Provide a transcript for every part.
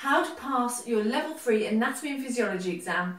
how to pass your level 3 anatomy and physiology exam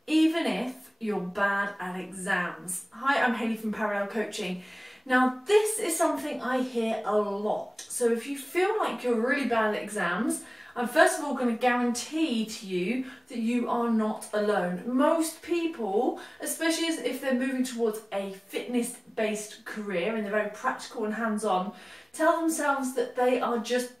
even if you're bad at exams. Hi, I'm Hayley from Parallel Coaching. Now, this is something I hear a lot. So if you feel like you're really bad at exams, I'm first of all going to guarantee to you that you are not alone. Most people, especially if they're moving towards a fitness based career and they're very practical and hands on, tell themselves that they are just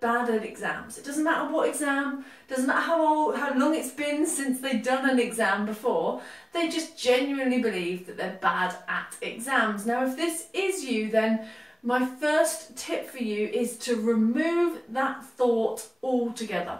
bad at exams. It doesn't matter what exam, doesn't matter how old, how long it's been since they've done an exam before, they just genuinely believe that they're bad at exams. Now, if this is you, then my first tip for you is to remove that thought altogether.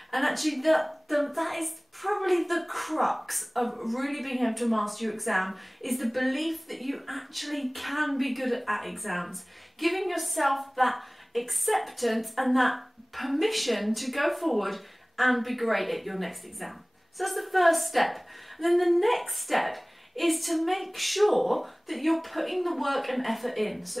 And actually, that, the, that is probably the crux of really being able to master your exam is the belief that you actually can be good at, exams. Giving yourself that acceptance and that permission to go forward and be great at your next exam. So that's the first step. And then the next step is to make sure that you're putting the work and effort in. So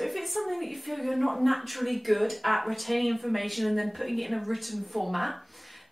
if it's something that you feel you're not naturally good at retaining information and then putting it in a written format,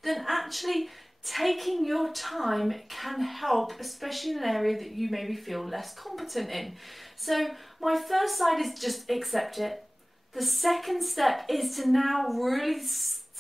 then actually taking your time can help, especially in an area that you maybe feel less competent in. So my first side is just accept it. The second step is to now really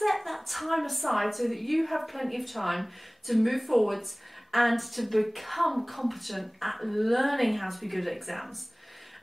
set that time aside so that you have plenty of time to move forwards and to become competent at learning how to be good at exams.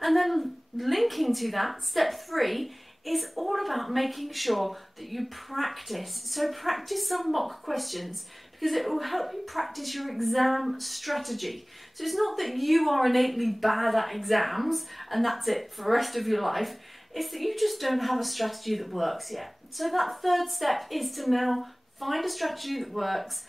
And then linking to that, step three is all about making sure that you practice. So practice some mock questions because it will help you practice your exam strategy. So it's not that you are innately bad at exams and that's it for the rest of your life. It's that you don't have a strategy that works yet. So that third step is to now find a strategy that works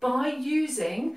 by using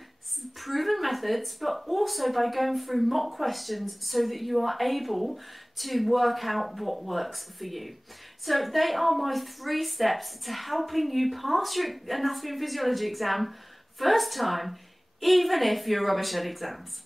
proven methods, but also by going through mock questions so that you are able to work out what works for you. So they are my three steps to helping you pass your anatomy and physiology exam first time, even if you're rubbish at exams.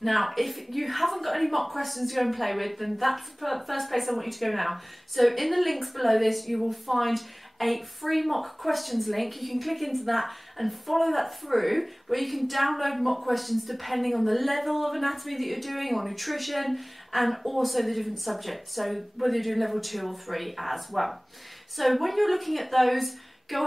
Now, if you haven't got any mock questions to go and play with, then that's the first place I want you to go now. So in the links below this, you will find a free mock questions link. You can click into that and follow that through where you can download mock questions depending on the level of anatomy that you're doing or nutrition and also the different subjects. So whether you're doing level two or three as well. So when you're looking at those, go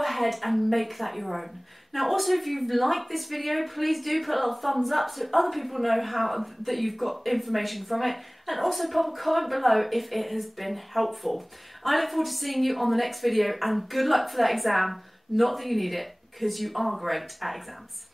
ahead and make that your own. Now also if you've liked this video, please do put a little thumbs up so other people know how that you've got information from it and also pop a comment below if it has been helpful. I look forward to seeing you on the next video and good luck for that exam. Not that you need it, because you are great at exams.